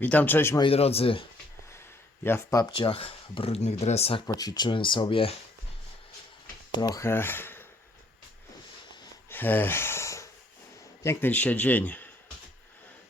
Witam, cześć moi drodzy. Ja w papciach, w brudnych dresach poćwiczyłem sobie trochę. Ech. Piękny dzisiaj dzień.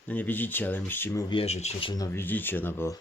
No nie widzicie, ale musicie mi uwierzyć, znaczy no widzicie, no bo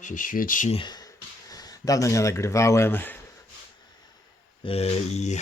się świeci. Dawno nie nagrywałem. Yy, I,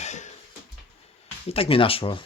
I tak mnie naszło.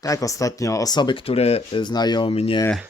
Tak ostatnio osoby, które znają mnie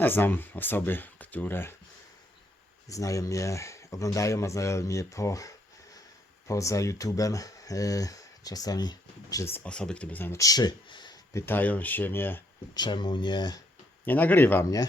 ja znam osoby, które znają mnie, oglądają, a znają mnie po, poza YouTube'em. E, Czasami, czy osoby, które znają, trzy, pytają się mnie, czemu nie, nie nagrywam, nie?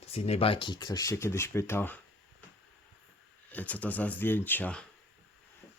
To z innej bajki. Ktoś się kiedyś pytał, e, co to za zdjęcia.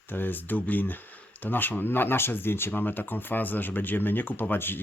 To jest Dublin. To naszą, na, nasze zdjęcie. Mamy taką fazę, że będziemy nie kupować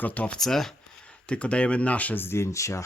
gotowce, tylko dajemy nasze zdjęcia.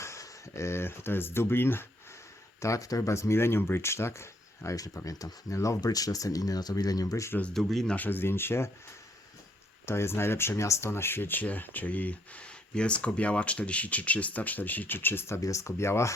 E, To jest Dublin, tak? To chyba jest Millennium Bridge, tak? A już nie pamiętam. Love Bridge to jest ten inny, no to Millennium Bridge to jest Dublin, nasze zdjęcie. To jest najlepsze miasto na świecie, czyli Bielsko-Biała 43300, 43300 Bielsko-Biała.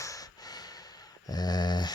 E,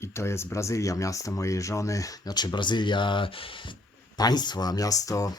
I to jest Brazylia, miasto mojej żony. Znaczy Brazylia, państwo, a miasto.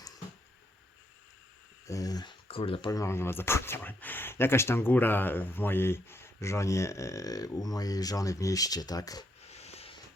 Yy, kurde, powiem wam, że zapomniałem. Jakaś tam góra w mojej żonie, yy, u mojej żony w mieście, tak.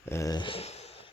Yy,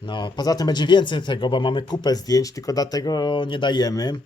no, poza tym będzie więcej tego, bo mamy kupę zdjęć, tylko dlatego nie dajemy.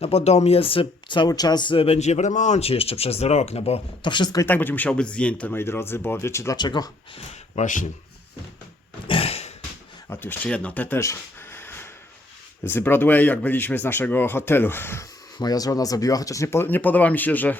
No bo dom jest e, cały czas e, będzie w remoncie jeszcze przez rok, no bo to wszystko i tak będzie musiało być zdjęte, moi drodzy, bo wiecie dlaczego? Właśnie. A tu jeszcze jedno, te też z Broadway, jak byliśmy z naszego hotelu. Moja żona zrobiła, chociaż nie, po, nie podoba mi się, że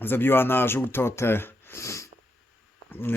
zrobiła na żółto te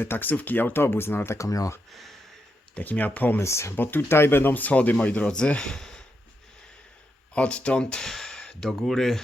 y, taksówki i autobus, no ale taką miała, taki miała pomysł. Bo tutaj będą schody, moi drodzy. Odtąd do góry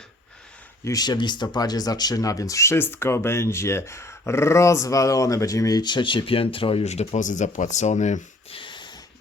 już się w listopadzie zaczyna, więc wszystko będzie rozwalone. Będziemy mieli trzecie piętro, już depozyt zapłacony.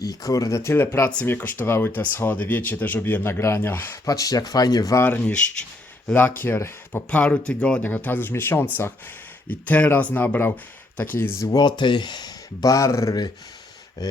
I kurde, tyle pracy mnie kosztowały te schody. Wiecie, też robiłem nagrania. Patrzcie, jak fajnie warnisz, lakier po paru tygodniach, no teraz już miesiącach. I teraz nabrał takiej złotej barry. Yy,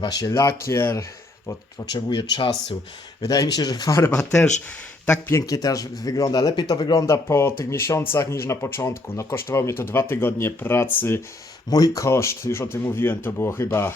właśnie lakier po, potrzebuje czasu. Wydaje mi się, że farba też tak pięknie teraz wygląda. Lepiej to wygląda po tych miesiącach niż na początku. No kosztowało mnie to dwa tygodnie pracy. Mój koszt, już o tym mówiłem, to było chyba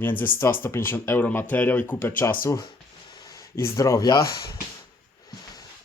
między 100 a 150 euro materiał i kupę czasu i zdrowia.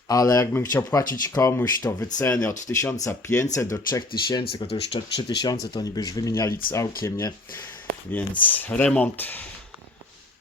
Ale jakbym chciał płacić komuś to wyceny od 1500 do 3000, tylko to już 3000 to oni by już wymieniali całkiem, nie? Więc remont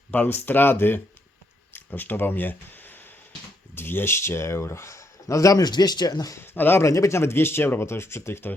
balustrady kosztował mnie 200 euro. No dam już 200, no, no dobra, nie będzie nawet 200 euro, bo to już przy tych, to,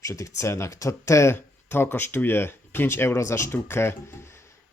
przy tych cenach. To te, to kosztuje 5 euro za sztukę.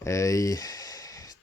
Ej,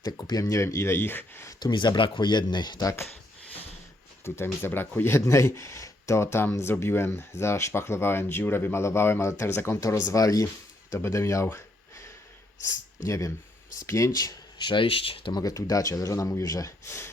te kupiłem nie wiem ile ich. Tu mi zabrakło jednej, tak? Tutaj mi zabrakło jednej. To tam zrobiłem, zaszpachlowałem dziurę, wymalowałem, ale teraz jak on to rozwali, to będę miał, z, nie wiem, z 5, 6, to mogę tu dać, ale żona mówi, że,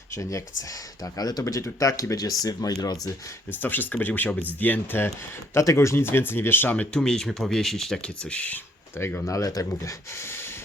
że nie chce. Tak, ale to będzie tu taki, będzie syf, moi drodzy, więc to wszystko będzie musiało być zdjęte. Dlatego już nic więcej nie wieszamy. Tu mieliśmy powiesić takie coś tego, no ale tak mówię.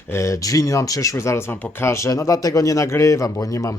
E, Drzwi nam przyszły, zaraz wam pokażę. No dlatego nie nagrywam, bo nie mam.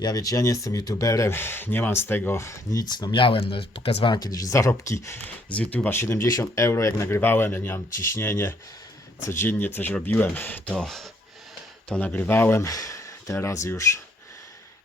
Ja wiecie, ja nie jestem youtuberem, nie mam z tego nic. No miałem, no, pokazywałem kiedyś zarobki z YouTube'a 70 euro, jak nagrywałem, jak miałem ciśnienie, codziennie coś robiłem, to, to nagrywałem. Teraz już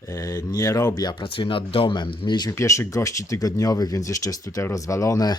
e, nie robię, a pracuję nad domem. Mieliśmy pierwszych gości tygodniowych, więc jeszcze jest tutaj rozwalone.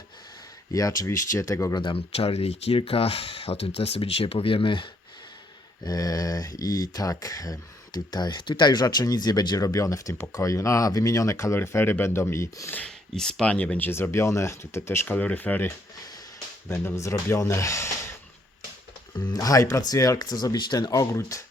Ja oczywiście tego oglądam Charlie Kilka, o tym też sobie dzisiaj powiemy. E, I tak, e, tutaj, tutaj już raczej nic nie będzie robione w tym pokoju. No, wymienione kaloryfery będą i, i spanie będzie zrobione. Tutaj też kaloryfery będą zrobione. Mm, Aha, i pracuję, jak chcę zrobić ten ogród.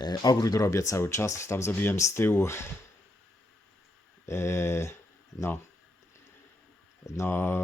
E, ogród robię cały czas. Tam zrobiłem z tyłu. No. No,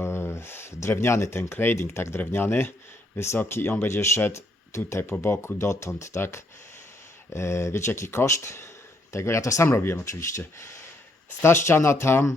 drewniany ten cladding, tak drewniany, wysoki i on będzie szedł tutaj po boku dotąd, tak? E, wiecie jaki koszt tego? Ja to sam robiłem oczywiście. Ta ściana tam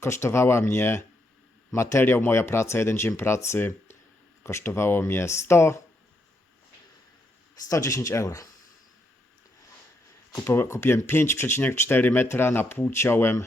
kosztowała mnie materiał, moja praca, jeden dzień pracy kosztowało mnie 100 110 euro. Kupiłem 5,4 metra na pół ciąłem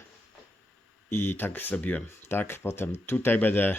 i tak zrobiłem, tak? Potem tutaj będę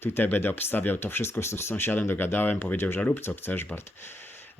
tutaj będę obstawiał to wszystko z sąsiadem dogadałem, powiedział, że rób co chcesz Bart.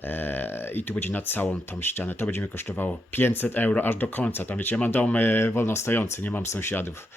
Eee, I tu będzie na całą tą ścianę. To będzie mi kosztowało 500 euro aż do końca. Tam wiecie, ja mam dom e, wolno stojący, nie mam sąsiadów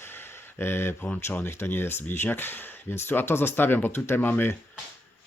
e, połączonych, to nie jest bliźniak. Więc tu, a to zostawiam, bo tutaj mamy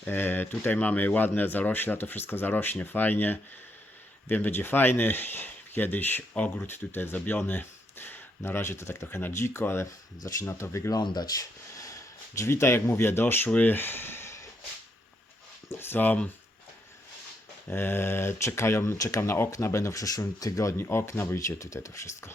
e, tutaj mamy ładne zarośla, to wszystko zarośnie fajnie. Wiem, będzie fajny. Kiedyś ogród tutaj zrobiony. Na razie to tak trochę na dziko, ale zaczyna to wyglądać. Drzwi, tak jak mówię, doszły. Są. E, czekają, czekam na okna, będą w przyszłym tygodniu okna, bo widzicie tutaj to wszystko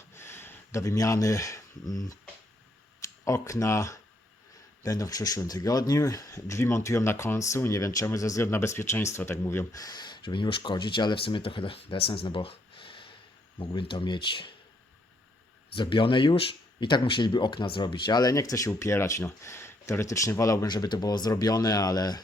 do wymiany. Mm, Okna będą w przyszłym tygodniu. Drzwi montują na końcu, nie wiem czemu, ze względu na bezpieczeństwo, tak mówią, żeby nie uszkodzić, ale w sumie trochę bez sens, no bo mógłbym to mieć zrobione już i tak musieliby okna zrobić, ale nie chcę się upierać, no. Teoretycznie wolałbym, żeby to było zrobione, ale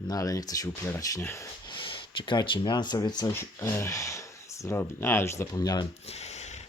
no ale nie chcę się upierać, nie. Czekajcie, miałem sobie coś e, zrobić. A, już zapomniałem.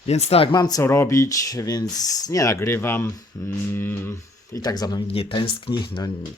Więc tak, mam co robić, więc nie nagrywam. Mm, I tak za mną nie tęskni. No, nie-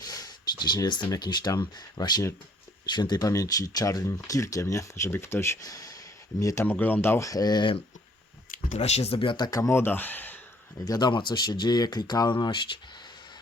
przecież nie jestem jakimś tam właśnie świętej pamięci czarnym kirkiem, nie? Żeby ktoś mnie tam oglądał. E, teraz się zrobiła taka moda. Wiadomo, co się dzieje, klikalność.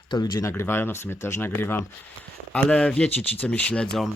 To ludzie nagrywają, no w sumie też nagrywam. Ale wiecie, ci co mnie śledzą,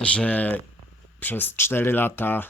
że przez 4 lata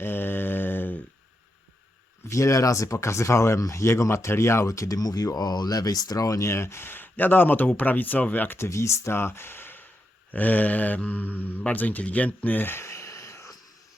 e, wiele razy pokazywałem jego materiały, kiedy mówił o lewej stronie. Wiadomo, to był prawicowy aktywista, em, bardzo inteligentny,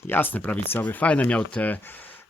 jasny prawicowy, fajne miał te,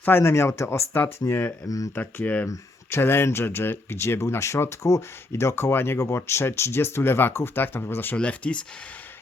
fajne miał te ostatnie em, takie challenge, gdzie był na środku i dookoła niego było trze- 30 lewaków, tak, tam było zawsze lefties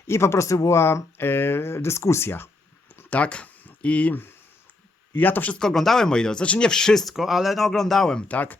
i po prostu była e, dyskusja, tak, i ja to wszystko oglądałem, moi drodzy. Znaczy nie wszystko, ale no oglądałem, tak.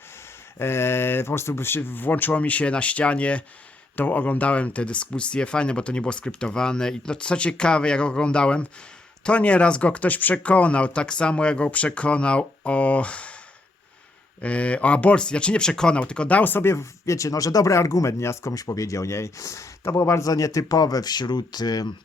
E, po prostu włączyło mi się na ścianie, to oglądałem te dyskusje. Fajne, bo to nie było skryptowane. I no, co ciekawe, jak oglądałem, to nieraz go ktoś przekonał. Tak samo jak go przekonał o, o aborcji. Znaczy nie przekonał, tylko dał sobie, wiecie, no, że dobry argument, nie? Komuś powiedział, nie? To było bardzo nietypowe wśród... ym,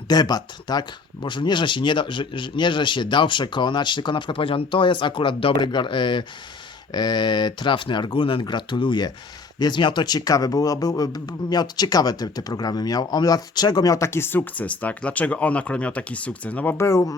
debat, tak? Może nie, że się nie, da, że, nie, że się dał przekonać, tylko na przykład powiedział, no to jest akurat dobry, e, e, trafny argument, gratuluję. Więc miał to ciekawe, był, miał ciekawe te, te programy miał. On dlaczego miał taki sukces, tak? Dlaczego on akurat miał taki sukces? No bo był,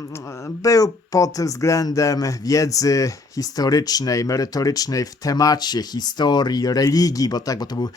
był pod względem wiedzy historycznej, merytorycznej w temacie historii, religii, bo tak, bo to był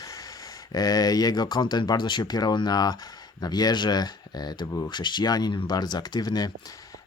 E, Jego content bardzo się opierał na, na wierze. E, To był chrześcijanin, bardzo aktywny.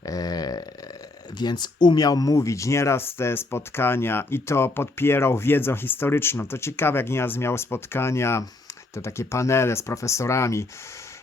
E, Więc umiał mówić nieraz te spotkania i to podpierał wiedzą historyczną. To ciekawe, jak nieraz miał spotkania, to takie panele z profesorami.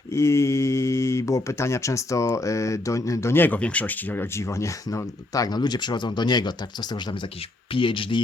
I było pytania często e, do, do niego w większości, o, dziwo, nie? No tak, no ludzie przychodzą do niego, tak? Co z tego, że tam jest jakiś PhD,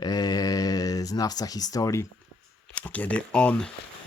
e, znawca historii kiedy on,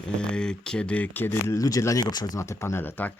yy, kiedy, kiedy ludzie dla niego przychodzą na te panele, tak?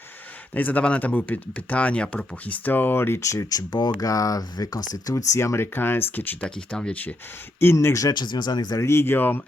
No i zadawane tam były py- pytania a propos historii, czy, czy Boga w konstytucji amerykańskiej, czy takich tam, wiecie, innych rzeczy związanych z religią.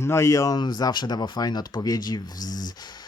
No i on zawsze dawał fajne odpowiedzi w,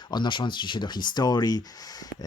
odnoszące się do historii yy,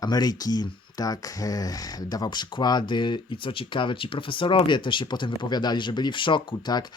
Ameryki, tak, e, dawał przykłady i co ciekawe, ci profesorowie też się potem wypowiadali, że byli w szoku, tak,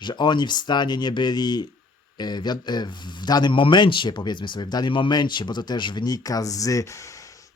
że oni w stanie nie byli e, e, w danym momencie, powiedzmy sobie, w danym momencie, bo to też wynika z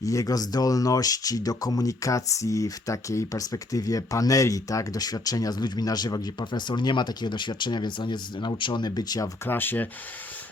jego zdolności do komunikacji w takiej perspektywie paneli, tak, doświadczenia z ludźmi na żywo, gdzie profesor nie ma takiego doświadczenia, więc on jest nauczony bycia w klasie,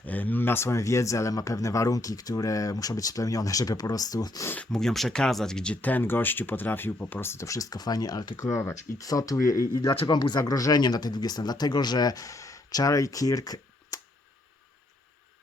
e, ma swoją wiedzę, ale ma pewne warunki, które muszą być spełnione, żeby po prostu mógł ją przekazać, gdzie ten gościu potrafił po prostu to wszystko fajnie artykulować. I co tu, i dlaczego on był zagrożeniem na tej drugiej stronie? Dlatego, że Charlie Kirk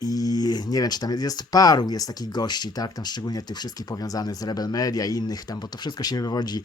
i nie wiem, czy tam jest, paru jest takich gości, tak, tam szczególnie tych wszystkich powiązanych z Rebel Media i innych tam, bo to wszystko się wywodzi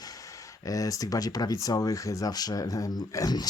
e, z tych bardziej prawicowych zawsze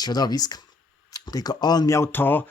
środowisk. Tylko on miał to,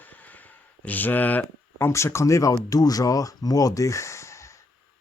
że on przekonywał dużo młodych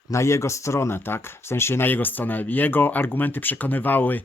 na jego stronę, tak? W sensie na jego stronę. Jego argumenty przekonywały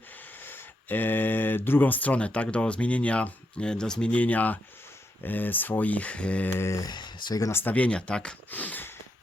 e, drugą stronę, tak? Do zmienienia, e, do zmienienia swoich, e, swojego nastawienia, tak?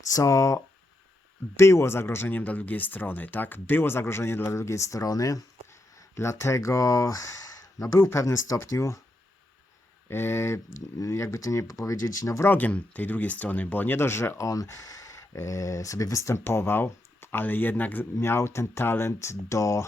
Co było zagrożeniem dla drugiej strony, tak? Było zagrożeniem dla drugiej strony, dlatego no, był w pewnym stopniu e, jakby to nie powiedzieć, no wrogiem tej drugiej strony, bo nie dość, że on e, sobie występował, ale jednak miał ten talent do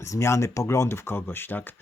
zmiany poglądów kogoś, tak?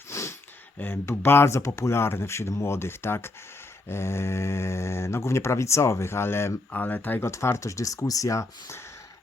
E, Był bardzo popularny wśród młodych, tak? E, No głównie prawicowych, ale, ale ta jego otwartość, dyskusja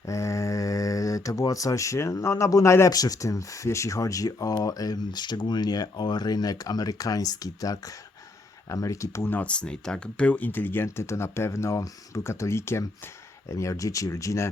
e, to było coś, no, no był najlepszy w tym, jeśli chodzi o szczególnie o rynek amerykański, tak? Ameryki Północnej, tak? Był inteligentny, to na pewno, był katolikiem, miał dzieci, rodzinę.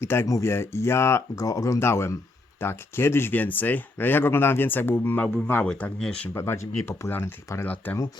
I tak jak mówię, ja go oglądałem, tak, kiedyś więcej. Ja go oglądałem więcej, jak był, ma- był mały, tak, mniejszy, ba- bardziej, mniej popularny tych parę lat temu.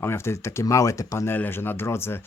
On miał wtedy takie małe te panele, że na drodze,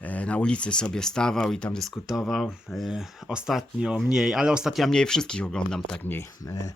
e, na ulicy sobie stawał i tam dyskutował. E, Ostatnio mniej, ale ostatnio mniej wszystkich oglądam tak mniej. E,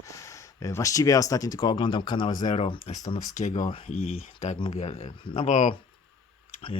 Właściwie ostatnio tylko oglądam kanał Zero Stanowskiego i tak mówię, no bo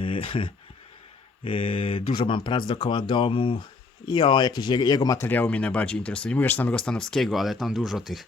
dużo mam prac dookoła domu i o jakieś jego, jego materiały mnie najbardziej interesują. Nie mówię samego Stanowskiego, ale tam dużo tych,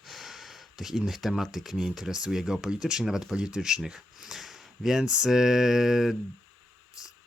tych innych tematyk mnie interesuje, geopolitycznych, nawet politycznych. Więc yy,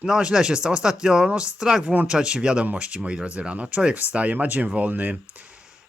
no źle się stało. Ostatnio no, strach włączać wiadomości, moi drodzy, rano. Człowiek wstaje, ma dzień wolny,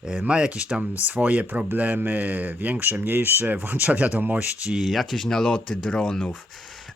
yy, ma jakieś tam swoje problemy, większe, mniejsze, włącza wiadomości, jakieś naloty dronów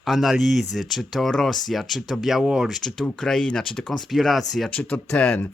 analizy, czy to Rosja, czy to Białoruś, czy to Ukraina, czy to konspiracja, czy to ten,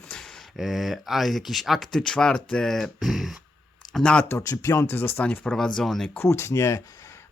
e, a jakieś akty czwarte NATO, czy piąty zostanie wprowadzony, kłótnie,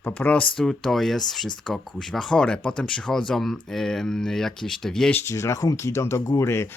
po prostu to jest wszystko kuźwa chore. Potem przychodzą jakieś te wieści, że rachunki idą do góry.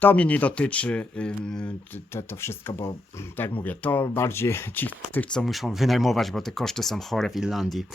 To mnie nie dotyczy to, to wszystko, bo tak mówię, to bardziej ci, tych, co muszą wynajmować, bo te koszty są chore w Irlandii.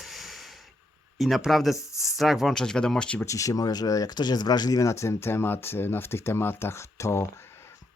I naprawdę strach włączać wiadomości, bo ci się mówię, że jak ktoś jest wrażliwy na ten temat, na, w tych tematach, to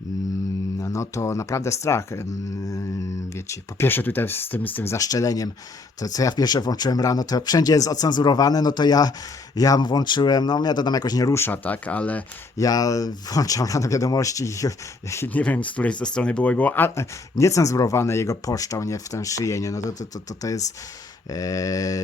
mm, no to naprawdę strach. mm, Wiecie, po pierwsze tutaj z tym, z tym zaszczeleniem, to co ja pierwsze włączyłem rano, to wszędzie jest ocenzurowane, no to ja, ja włączyłem, no mnie to tam jakoś nie rusza, tak, ale ja włączam rano wiadomości i nie wiem, z której strony było, i było a, niecenzurowane jego poszczał, nie w tę szyję, nie, no to, to, to, to, jest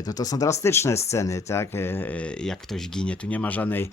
no to są drastyczne sceny, tak? E, e, jak ktoś ginie, tu nie ma żadnej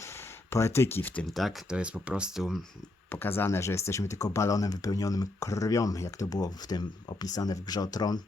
poetyki w tym, tak? To jest po prostu pokazane, że jesteśmy tylko balonem wypełnionym krwią, jak to było w tym opisane w grze o Tron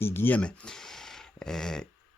i giniemy.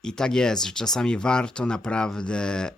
I tak jest, że czasami warto naprawdę.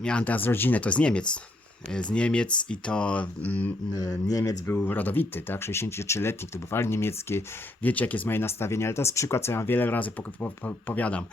Miałem teraz rodzinę, to z Niemiec. E, Z Niemiec i to mm, e, Niemiec był rodowity, tak? 63-letni, to był fal niemiecki. Wiecie, jakie jest moje nastawienie, ale to jest przykład, co ja wiele razy po, po, po, powiadam.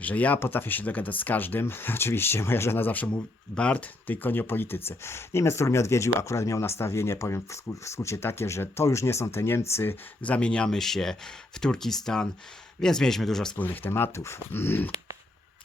Że ja potrafię się dogadać z każdym. Oczywiście moja żona zawsze mówi Bart, tylko nie o polityce. Niemiec, który mnie odwiedził, akurat miał nastawienie, powiem w w skrócie takie, że to już nie są te Niemcy, zamieniamy się w Turkistan, więc mieliśmy dużo wspólnych tematów.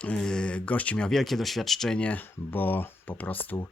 Yy, Gościu miał wielkie doświadczenie, bo po prostu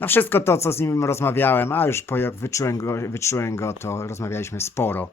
no wszystko to, co z nim rozmawiałem, a już po, wyczułem go, wyczułem go, to rozmawialiśmy sporo.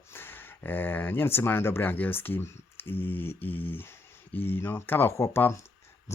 E, Niemcy mają dobry angielski i, i, i no, kawał chłopa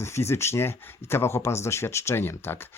fizycznie i kawał chłopa z doświadczeniem, tak.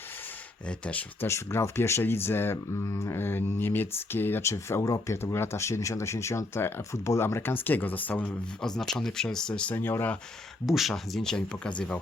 E, Też, też grał w pierwszej lidze mm, e, niemieckiej, znaczy w Europie, to były lata 70-80 futbolu amerykańskiego. Został oznaczony przez seniora Busha, zdjęcia mi pokazywał.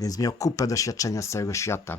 Więc miał kupę doświadczenia z całego świata.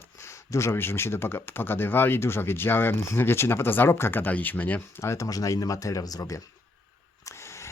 Dużo żeśmy się pogadywali, dużo wiedziałem. Wiecie, nawet o zarobkach gadaliśmy, nie? Ale to może na inny materiał zrobię.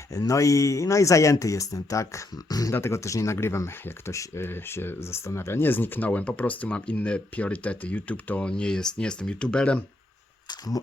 No i, no i zajęty jestem, tak? Dlatego też nie nagrywam, jak ktoś y, się zastanawia. Nie zniknąłem, po prostu mam inne priorytety. YouTube to nie jest, nie jestem YouTuberem.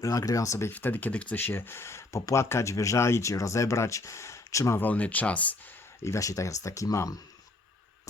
Nagrywam sobie wtedy, kiedy chcę się popłakać, wyżalić, rozebrać, czy mam wolny czas. I właśnie teraz taki mam.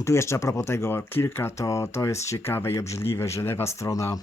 Tu jeszcze a propos tego kilka, to, to jest ciekawe i obrzydliwe, że lewa strona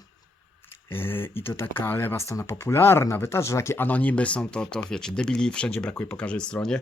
I to taka lewa strona popularna, nawet że takie anonimy są, to, to wiecie, debili wszędzie brakuje po każdej stronie.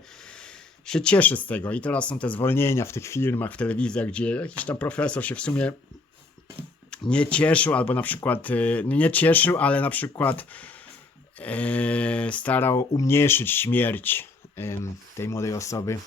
Się cieszy z tego. I teraz są te zwolnienia w tych filmach, w telewizjach, gdzie jakiś tam profesor się w sumie nie cieszył, albo na przykład yy, nie cieszył, ale na przykład yy, starał umniejszyć śmierć yy, tej młodej osoby.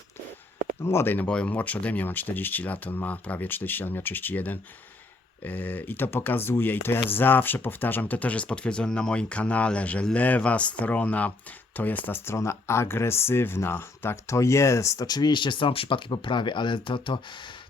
No młodej, no bo on młodszy ode mnie, mam 40 lat, on ma prawie 40 lat, miał 31. Yy, I to pokazuje, i to ja zawsze powtarzam, to też jest potwierdzone na moim kanale, że lewa strona to jest ta strona agresywna. Tak, to jest. Oczywiście są przypadki poprawy, ale to, to,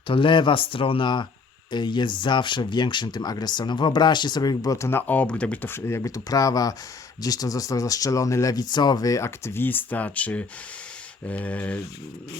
to lewa strona y, jest zawsze większym tym agresorem. No wyobraźcie sobie, jakby było to na obrót, jakby to, jakby to prawa, gdzieś to został zastrzelony lewicowy aktywista, czy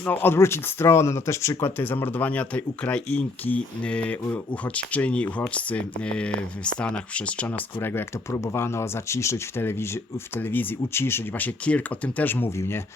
no, odwrócić stronę. No też przykład tej zamordowania tej Ukrainki, e, uchodźczyni, uchodźcy e, w Stanach przez czarnoskórego, jak to próbowano zaciszyć w telewizji, w telewizji uciszyć. Właśnie Kirk o tym też mówił, nie?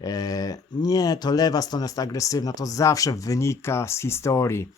E, nie, to lewa strona jest agresywna, to zawsze wynika z historii.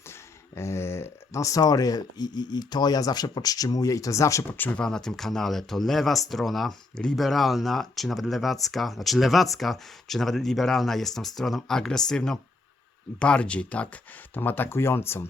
E, no sorry, i, i, i to ja zawsze podtrzymuję i to zawsze podtrzymywałem na tym kanale. To lewa strona, liberalna, czy nawet lewacka, znaczy lewacka, czy nawet liberalna jest tą stroną agresywną bardziej, tak? Tą atakującą.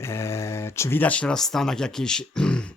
E, czy widać teraz w Stanach jakieś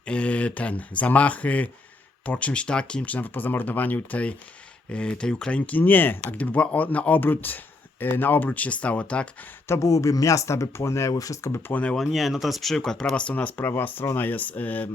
e, ten zamachy po czymś takim, czy nawet po zamordowaniu tej, e, tej Ukrainki? Nie. A gdyby była o, na obrót na obrót się stało, tak? To byłoby, miasta by płonęły, wszystko by płonęło. Nie, no to jest przykład. Prawa strona, prawa strona jest e,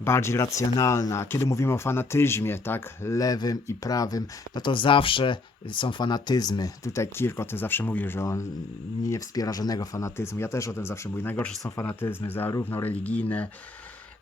bardziej racjonalna. Kiedy mówimy o fanatyzmie, tak, lewym i prawym, no to zawsze są fanatyzmy. Tutaj Kirk o tym zawsze mówił, że on nie wspiera żadnego fanatyzmu. Ja też o tym zawsze mówię. Najgorsze są fanatyzmy, zarówno religijne,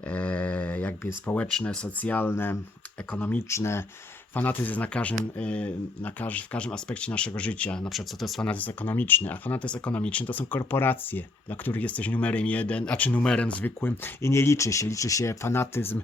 e, jakby społeczne, socjalne, ekonomiczne. Fanatyzm jest na każdym, e, na każ, w każdym aspekcie naszego życia. Na przykład, co to jest fanatyzm ekonomiczny? A fanatyzm ekonomiczny to są korporacje, dla których jesteś numerem jeden, a czy numerem zwykłym i nie liczy się. Liczy się fanatyzm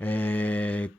e,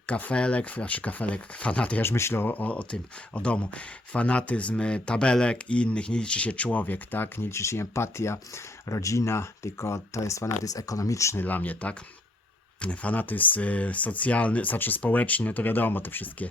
kafelek, znaczy kafelek, fanaty, ja już myślę o, o, o tym, o domu. Fanatyzm tabelek i innych. Nie liczy się człowiek, tak? Nie liczy się empatia, rodzina, tylko to jest fanatyzm ekonomiczny dla mnie, tak? Fanatyzm y, socjalny, znaczy społeczny, no to wiadomo, te wszystkie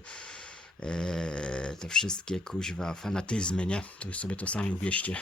e, te wszystkie kuźwa fanatyzmy, nie? To już sobie to sami ubierzcie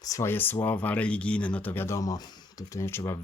w swoje słowa religijne, no to wiadomo, to tutaj nie trzeba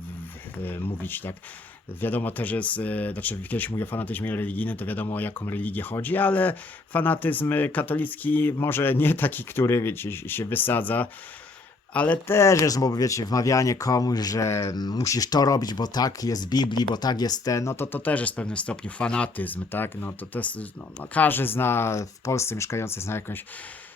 e, mówić tak. Wiadomo też jest, e, znaczy kiedyś mówię o fanatyzmie religijnym, to wiadomo o jaką religię chodzi, ale fanatyzm katolicki może nie taki, który wiecie, się wysadza, ale też jest, bo wiecie, wmawianie komuś, że musisz to robić, bo tak jest w Biblii, bo tak jest ten, no to to też jest w pewnym stopniu fanatyzm, tak? No to, to jest, no, no każdy zna, w Polsce mieszkający zna jakąś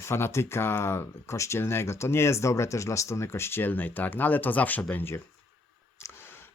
fanatyka kościelnego. To nie jest dobre też dla strony kościelnej, tak? No ale to zawsze będzie.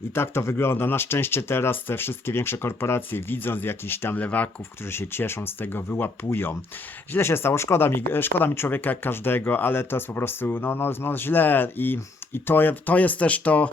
I tak to wygląda. Na szczęście teraz te wszystkie większe korporacje, widząc jakichś tam lewaków, którzy się cieszą z tego, wyłapują. Źle się stało, szkoda mi, szkoda mi człowieka jak każdego, ale to jest po prostu, no, no, no źle. I, i to, to jest też to,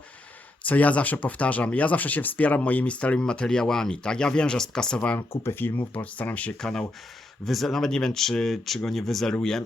co ja zawsze powtarzam. Ja zawsze się wspieram moimi starymi materiałami, tak? Ja wiem, że skasowałem kupę filmów, bo staram się kanał, nawet nie wiem, czy, czy go nie wyzeruję,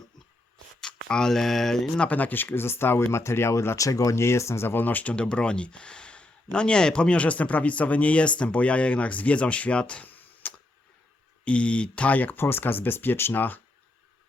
ale na pewno jakieś zostały materiały, dlaczego nie jestem za wolnością do broni. No nie, pomimo, że jestem prawicowy, nie jestem, bo ja jednak zwiedzam świat i ta jak Polska jest bezpieczna,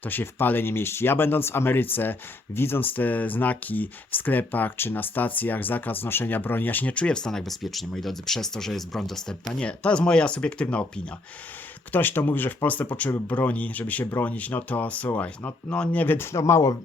to się w pale nie mieści. Ja będąc w Ameryce, widząc te znaki w sklepach czy na stacjach, zakaz noszenia broni, ja się nie czuję w Stanach bezpiecznie, moi drodzy, przez to, że jest broń dostępna. Nie, to jest moja subiektywna opinia. Ktoś, kto mówi, że w Polsce potrzebuje broni, żeby się bronić, no to słuchaj, no, no nie wiem, no mało...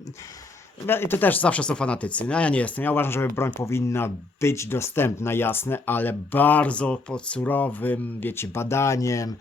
I to też zawsze są fanatycy. No ja nie jestem. Ja uważam, że broń powinna być dostępna, jasne, ale bardzo pod surowym, wiecie, badaniem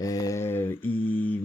yy, i,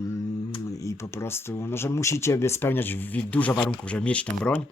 i po prostu, no, że musicie spełniać w- dużo warunków, żeby mieć tę broń.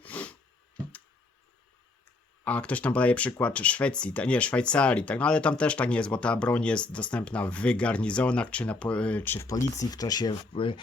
A ktoś tam podaje przykład Szwecji, nie, Szwajcarii, tak, no ale tam też tak nie jest, bo ta broń jest dostępna w garnizonach, czy, na, po- y, czy w policji, w czasie y,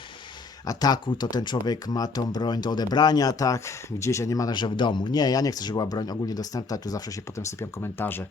ataku, to ten człowiek ma tą broń do odebrania, tak, gdzieś, a nie ma że w domu. Nie, ja nie chcę, żeby była broń ogólnie dostępna, tu zawsze się potem sypią komentarze,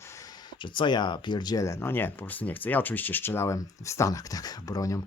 że co ja pierdzielę, no nie, po prostu nie chcę. Ja oczywiście strzelałem w Stanach, tak, bronią,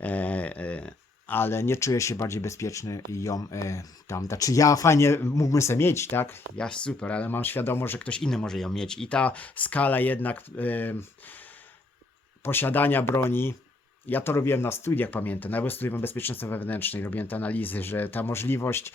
e, e, ale nie czuję się bardziej bezpieczny i ją e, tam. Znaczy ja fajnie mógłbym sobie mieć, tak? Ja super, ale mam świadomość, że ktoś inny może ją mieć. I ta skala jednak e, posiadania broni. Ja to robiłem na studiach, pamiętam. Nawet studiowałem bezpieczeństwa wewnętrzne i robiłem te analizy, że ta możliwość,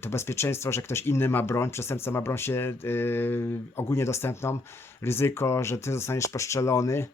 to bezpieczeństwo, że ktoś inny ma broń, przestępca ma broń się yy, ogólnie dostępną, ryzyko, że ty zostaniesz poszczelony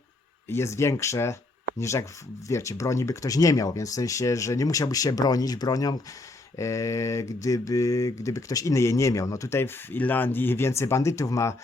jest większe niż jak, wiecie, broni by ktoś nie miał, więc w sensie, że nie musiałbyś się bronić bronią, e, gdyby, gdyby ktoś inny jej nie miał. No tutaj w Irlandii więcej bandytów ma,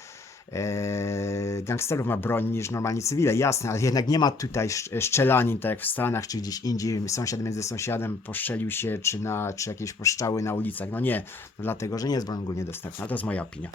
e, gangsterów ma broń niż normalni cywile, jasne, ale jednak nie ma tutaj sz- szczelanin, tak jak w Stanach, czy gdzieś indziej, sąsiad między sąsiadem poszczelił się, czy, na, czy jakieś poszczały na ulicach. No nie, dlatego, że nie jest broń ogólnie dostępna, to jest moja opinia.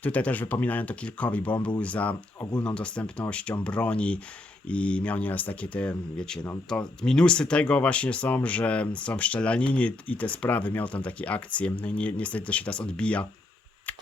Tutaj też wypominają to Kirkowi, bo on był za ogólną dostępnością broni i miał nieraz takie te, wiecie, no to minusy tego właśnie są, że są szczelaniny i te sprawy, miał tam takie akcje, no i ni- niestety to się teraz odbija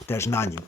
też na nim.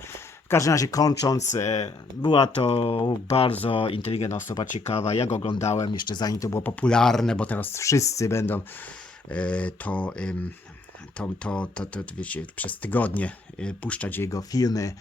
W każdym razie kończąc, e, była to bardzo inteligentna osoba, ciekawa. Ja go oglądałem jeszcze zanim to było popularne, bo teraz wszyscy będą e, to, to, to, to, to, to wiecie, przez tygodnie e, puszczać jego filmy.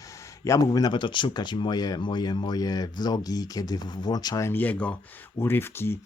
Ja mógłbym nawet odszukać moje, moje, moje vlogi, kiedy włączałem jego urywki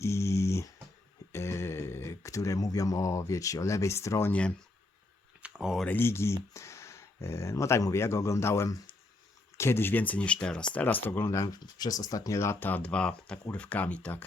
i e, które mówią o, wiecie, o lewej stronie, o religii. E, No tak mówię, ja go oglądałem kiedyś więcej niż teraz. Teraz to oglądałem przez ostatnie lata, dwa, tak urywkami, tak.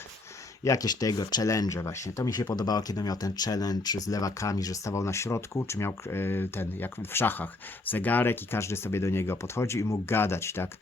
Jakieś tego challenge właśnie. To mi się podobało, kiedy miał ten challenge z lewakami, że stawał na środku, czy miał e, ten, jak w szachach, zegarek i każdy sobie do niego podchodził i mógł gadać, tak.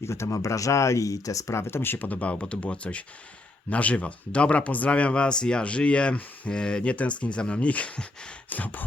I go tam obrażali i te sprawy. To mi się podobało, bo to było coś na żywo. Dobra, pozdrawiam Was, ja żyję, e, nie tęskni za mną nikt, no bo,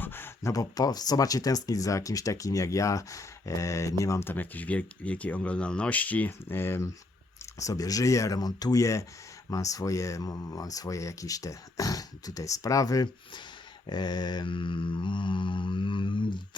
no bo po, co macie tęsknić za kimś takim jak ja, e, nie mam tam jakiejś wielk, wielkiej oglądalności, em, sobie żyję, remontuję, mam swoje, mam, swoje jakieś te tutaj sprawy. Em,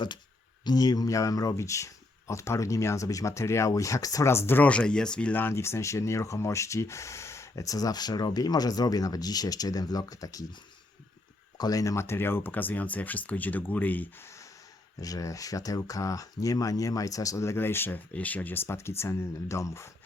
Od dni miałem robić, od paru dni miałem zrobić materiały, jak coraz drożej jest w Irlandii w sensie nieruchomości, e, co zawsze robię i może zrobię nawet dzisiaj jeszcze jeden vlog, taki kolejne materiały pokazujące jak wszystko idzie do góry i że światełka nie ma, nie ma i coraz odleglejsze, jeśli chodzi o spadki cen domów.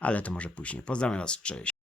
Ale to może później. Pozdrawiam Was, cześć.